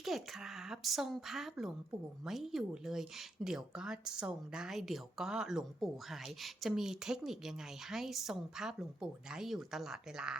พี่เกดครับทรงภาพหลวงปู่ไม่อยู่เลย เดี๋ยวก็ทรงได้ เดี๋ยวก็หลวงปู่หาย จะมีเทคนิคยังไงให้ทรงภาพหลวงปู่ได้อยู่ตลอดเวลา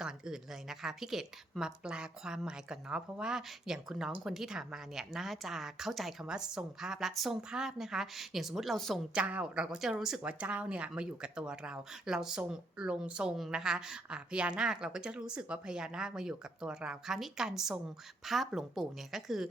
ก่อนอื่นเลยนะคะพี่เกดมาแปลความหมายก่อนเนาะเพราะว่าอย่างคุณน้องคนที่ถามมาเนี่ยน่าจะเข้าใจคำว่าทรงภาพละทรงภาพนะคะ อย่างสมมติเราทรงเจ้า เราก็จะรู้สึกว่าเจ้าเนี่ยมาอยู่กับตัวเรา เราทรงลงทรงนะคะอ่าพญานาคเราก็จะรู้สึกว่าพญานาคมาอยู่กับตัวเราคราวนี้การทรงภาพหลวงปู่เนี่ยก็คือ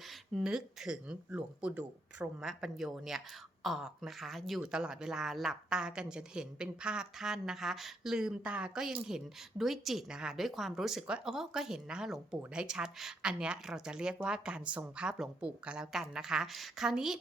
นึกถึงหลวงปู่ดุพรหมปัญโยเนี่ย ออกนะคะ อยู่ตลอดเวลาหลับตากันจะเห็นเป็นภาพท่านนะคะ ลืมตาก็ยังเห็นด้วยจิตนะคะ ด้วยความรู้สึกว่าโอ้ก็เห็นหน้าหลวงปู่ได้ชัด อันเนี้ยเราจะเรียกว่าการทรงภาพหลวงปู่กันแล้วกันนะคะ คราวนี้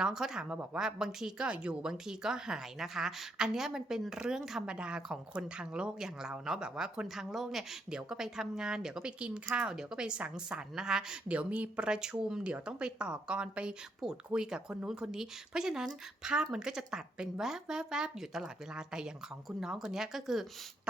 น้องเขาถามมาบอกว่าบางทีก็อยู่บางทีก็หายนะคะ อันเนี้ยมันเป็นเรื่องธรรมดาของคนทางโลกอย่างเราเนาะแบบว่าคนทางโลกเนี่ยเดี๋ยวก็ไปทำงาน เดี๋ยวก็ไปกินข้าว เดี๋ยวก็ไปสังสรรค์นะคะ เดี๋ยวมีประชุม เดี๋ยวต้องไปต่อกรไปพูดคุยกับคนนู้นคนนี้เพราะฉะนั้นภาพมันก็จะตัดเป็นแวบแวบแวบอยู่ตลอดเวลาแต่อย่างของคุณน้องคนนี้ก็คือ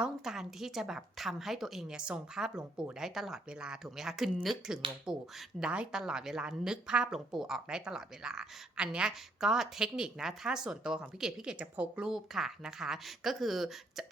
ต้องการที่จะแบบทำให้ตัวเองเนี่ยทรงภาพหลวงปู่ได้ตลอดเวลาถูกไหมคะคือนึกถึงหลวงปู่ได้ตลอดเวลานึกภาพหลวงปู่ออกได้ตลอดเวลา อันนี้ก็เทคนิคนะถ้าส่วนตัวของพี่เกดพี่เกดจะพกรูปค่ะนะคะ ก็คือ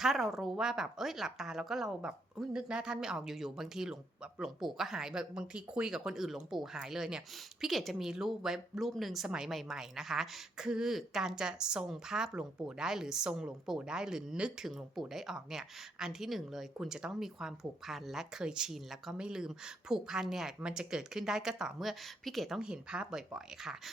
ถ้าเรารู้ว่าแบบเอ้ยหลับตาแล้วก็เราแบบ นึกหน้าท่านไม่ออกอยู่ๆบางทีหลวงหลวงปู่ก็หายบางทีคุยกับคนอื่นหลวงปู่หายเลยเนี่ยพี่เกดจะมีรูปไว้รูปหนึ่งสมัยใหม่ ๆนะคะ คือการจะทรงภาพหลวงปู่ได้หรือทรงหลวงปู่ได้หรือนึกถึงหลวงปู่ได้ออกเนี่ยอันที่หนึ่งเลยคุณจะต้องมีความผูกพันและเคยชินแล้วก็ไม่ลืมผูกพันเนี่ยมันจะเกิดขึ้นได้ก็ต่อเมื่อพี่เกดต้องเห็นภาพบ่อยๆ ค่ะ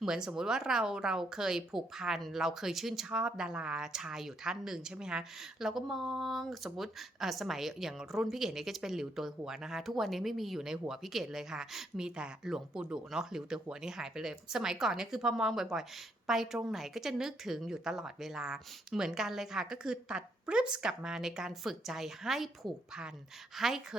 เหมือนสมมุติว่าเราเราเคยผูกพันเราเคยชื่นชอบดาราชายอยู่ท่านหนึ่งใช่ไหมคะเราก็มองสมมติอ่อสมัยอย่างรุ่นพี่เกดเนี่ยก็จะเป็นหลิวตัวหัวนะคะ ทุกวันนี้ไม่มีอยู่ในหัวพี่เกดเลยค่ะ มีแต่หลวงปู่ดุเนาะหลิวตัวหัวนี่หายไปเลย สมัยก่อนเนี่ยคือพอมองบ่อยๆ ไปตรงไหนก็จะนึกถึงอยู่ตลอดเวลา เหมือนกันเลยค่ะ ก็คือตัดปรึ๊บกลับมาในการฝึกใจให้ผูกพัน ให้เค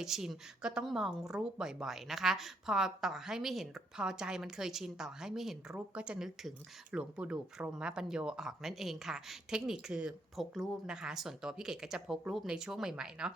ยชิน ก็ต้องมองรูปบ่อยๆนะคะ พอต่อให้ไม่เห็นพอใจมันเคยชินต่อให้ไม่เห็นรูปก็จะนึกถึงหลวงปู่ดูพรหมปัญโยออกนั่นเองค่ะ เทคนิคคือพกรูปนะคะ ส่วนตัวพี่เกดก็จะพกรูปในช่วงใหม่ๆเนาะ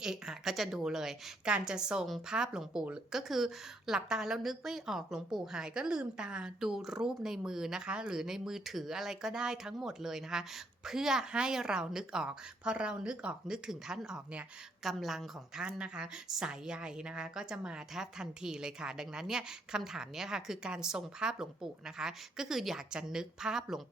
เอะอะก็จะดูเลย การจะทรงภาพหลวงปู่ก็คือหลับตาแล้วนึกไม่ออกหลวงปู่หายก็ลืมตาดูรูปในมือนะคะ หรือในมือถืออะไรก็ได้ทั้งหมดเลยนะคะ เพื่อให้เรานึกออกพอเรานึกออกนึกถึงท่านออกเนี่ยกำลังของท่านนะคะ สายใยนะคะ ก็จะมาแทบทันทีเลยค่ะ ดังนั้นเนี่ยคำถามเนี้ยค่ะคือการทรงภาพหลวงปู่นะคะ ก็คืออยากจะนึกภาพหลวง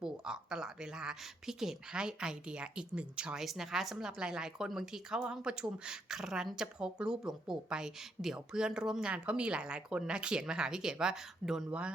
ปู่ออกตลอดเวลาพี่เกดให้ไอเดียอีกหนึ่งช้อยส์นะคะสำหรับหลาย ๆ คนบางทีเข้าห้องประชุมครั้นจะพกรูปหลวงปู่ไป เดี๋ยวเพื่อนร่วมงานเพราะมีหลาย ๆ คนนะเขียนมาหาพี่เกดว่าโดนว่า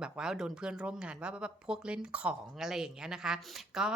แบบว่าโดนเพื่อนร่วมงานว่าว่าพวกเล่นของอะไรอย่างเงี้ยนะคะ ก็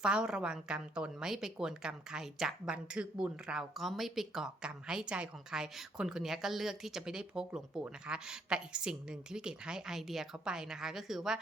เฝ้าระวังกรรมตนไม่ไปกวนกรรมใครจะบันทึกบุญเราก็ไม่ไปก่อกรรมให้ใจของใคร คนคนนี้ก็เลือกที่จะไม่ได้พกหลวงปู่นะคะ แต่อีกสิ่งหนึ่งที่พี่เกดให้ไอเดียเขาไปนะคะ ก็คือว่า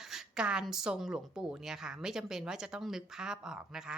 การทรงหลวงปู่เนี่ยค่ะ ไม่จำเป็นว่าจะต้องนึกภาพออกนะคะ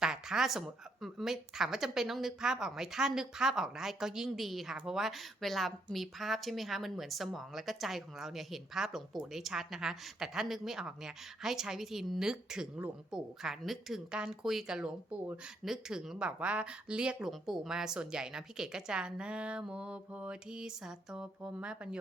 แต่ถ้าสมมติไม่ถามว่าจำเป็นต้องนึกภาพออกไหมถ้านึกภาพออกได้ก็ยิ่งดีค่ะ เพราะว่าเวลามีภาพใช่ไหมคะมันเหมือนสมองแล้วก็ใจของเราเนี่ยเห็นภาพหลวงปู่ได้ชัดนะคะ แต่ถ้านึกไม่ออกเนี่ยให้ใช้วิธีนึกถึงหลวงปู่ค่ะ นึกถึงการคุยกับหลวงปู่ นึกถึงแบบว่าเรียกหลวงปู่มาส่วนใหญ่นะพี่เกดก็จะนะโมโพธิสัตโตพรหมปัญโย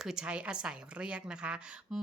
คือใช้อาศัยเรียกนะคะ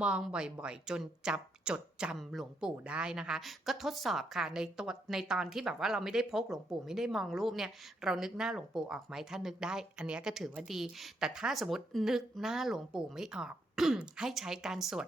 มองบ่อยๆ จนจับจดจำหลวงปู่ได้นะคะ ก็ทดสอบค่ะในตัวในตอนที่แบบว่าเราไม่ได้พกหลวงปู่ไม่ได้มองรูปเนี่ย เรานึกหน้าหลวงปู่ออกไหมถ้านึกได้ อันนี้ก็ถือว่าดี แต่ถ้าสมมตินึกหน้าหลวงปู่ไม่ออก ให้ใช้การสวด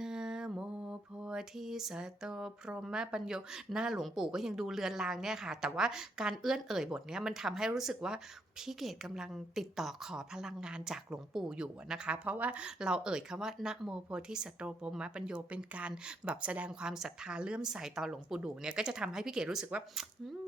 นะโมโพธิสัตโตพรหมปัญโยหน้าหลวงปู่ก็ยังดูเลือนลางเนี่ยค่ะ แต่ว่าการเอื้อนเอ่ยบทเนี้ยมันทำให้รู้สึกว่าพี่เกดกำลังติดต่อขอพลังงานจากหลวงปู่อยู่นะคะ เพราะว่าเราเอ่ยคำว่านะโมโพธิสัตโตพรหมปัญโยเป็นการแบบแสดงความศรัทธาเลื่อมใสต่อหลวงปู่ดูเนี่ยก็จะทำให้พี่เกดรู้สึกว่า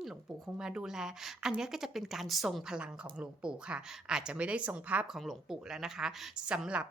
หลวงปู่คงมาดูแล อันนี้ก็จะเป็นการทรงพลังของหลวงปู่ค่ะ อาจจะไม่ได้ทรงภาพของหลวงปู่แล้วนะคะสำหรับ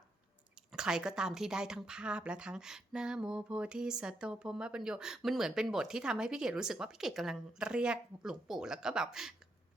ใครก็ตามที่ได้ทั้งภาพและทั้งนาโมโพธิสัตโตพรหมปัญโยมันเหมือนเป็นบทที่ทำให้พี่เกดรู้สึกว่าพี่เกดกำลังเรียกหลวงปู่แล้วก็แบบ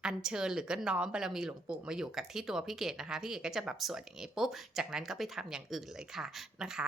อัญเชิญหรือก็น้อมบารมีหลวงปู่มาอยู่กับที่ตัวพี่เกดนะคะพี่เกดก็จะแบบสวดอย่างงี้ปุ๊บ จากนั้นก็ไปทำอย่างอื่นเลยค่ะนะคะ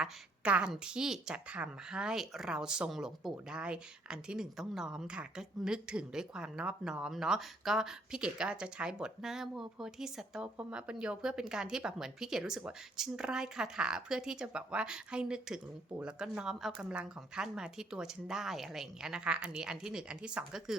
การที่จะทำให้เราทรงหลวงปู่ได้ อันที่หนึ่งต้องน้อมค่ะ ก็นึกถึงด้วยความนอบน้อมเนาะก็พี่เกดก็จะใช้บทนะโมโพธิสัตโตพมปัญโยเพื่อเป็นการที่แบบเหมือนพี่เกดรู้สึกว่าฉันไร่ายคาถาเพื่อที่จะแบบว่าให้นึกถึงหลวงปู่ แล้วก็น้อมเอากำลังของท่านมาที่ตัวฉันได้อะไรอย่างเงี้ยนะคะ อันนี้อันที่หนึ่งอันที่สองก็คือ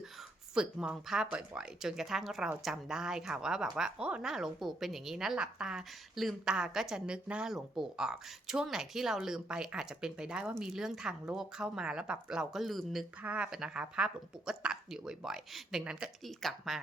ฝึกมองภาพบ่อยๆ จนกระทั่งเราจำได้ค่ะว่าแบบว่าโอ้หน้าหลวงปู่เป็นอย่างนี้นะหลับตา ลืมตาก็จะนึกหน้าหลวงปู่ออก ช่วงไหนที่เราลืมไปอาจจะเป็นไปได้ว่ามีเรื่องทางโลกเข้ามาแล้วแบบเราก็ลืมนึกภาพนะคะ ภาพหลวงปู่ก็ตัดอยู่บ่อย ๆ ดังนั้นก็กลับมา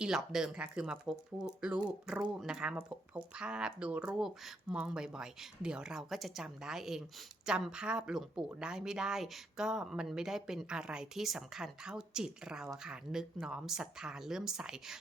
อีหลอบเดิมค่ะ คือมาพกผู้รูปรูปนะคะ มาพกพกภาพดูรูปมองบ่อยๆ เดี๋ยวเราก็จะจำได้เองจำภาพหลวงปู่ได้ไม่ได้ ก็มันไม่ได้เป็นอะไรที่สำคัญเท่าจิตเราอะค่ะ นึกน้อมศรัทธาเลื่อมใส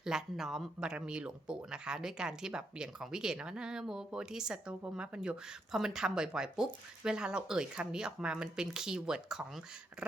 และน้อมบารมีหลวงปู่นะคะ ด้วยการที่แบบอย่างของวิเกตเนาะนะโมโพธิสัตว์โตพรหมปัญโยพอมันทำบ่อยๆ ปุ๊บ เวลาเราเอ่ยคำนี้ออกมามันเป็นคีย์เวิร์ดของ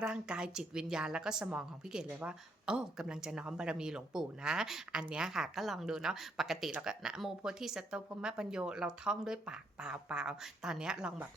ร่างกายจิตวิญญาณ แล้วก็สมองของพี่เกดเลยว่าโอ้กำลังจะน้อมบารมีหลวงปู่นะ อันนี้ค่ะก็ลองดูเนาะปกติเราก็นะโมโพธิสัตว์โตพรหมปัญโยเราท่องด้วยปากเปล่าเปล่าตอนนี้ลองแบบ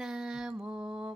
นะโม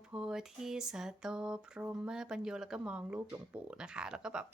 โพธิสโตพรหมปัญโยแล้วก็มองรูปหลวงปู่นะคะ แล้วก็แบบ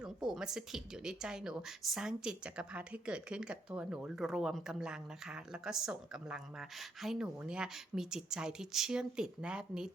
หลวงปู่มันสถิตอยู่ในใจหนู สร้างจิตจักรพรรดิให้เกิดขึ้นกับตัวหนูรวมกำลังนะคะ แล้วก็ส่งกำลังมา ให้หนูเนี่ยมีจิตใจที่เชื่อมติดแนบนิด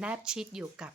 แนบชิดอยู่กับ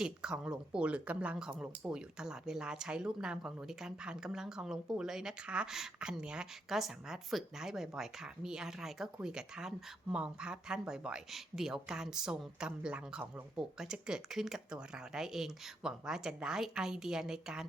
จิตของหลวงปู่หรือกำลังของหลวงปู่อยู่ตลอดเวลาใช้รูปนามของหนูในการผ่านกำลังของหลวงปู่เลยนะคะ อันเนี้ยก็สามารถฝึกได้บ่อย ๆ ค่ะ มีอะไรก็คุยกับท่านมองภาพท่านบ่อยๆ เดี๋ยวการทรงกำลังของหลวงปู่ก็จะเกิดขึ้นกับตัวเราได้เอง หวังว่าจะได้ไอเดียในการ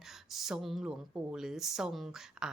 ทรงหลวงปู่หรือทรง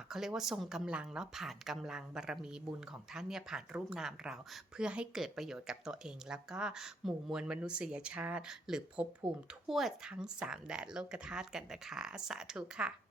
เขาเรียกว่าทรงกำลังเนาะผ่านกำลังบารมีบุญของท่านเนี่ยผ่านรูปนามเรา เพื่อให้เกิดประโยชน์กับตัวเอง แล้วก็หมู่มวลมนุษยชาติ หรือภพภูมิทั่วทั้ง 3 แดนโลกธาตุกันนะคะ สาธุค่ะ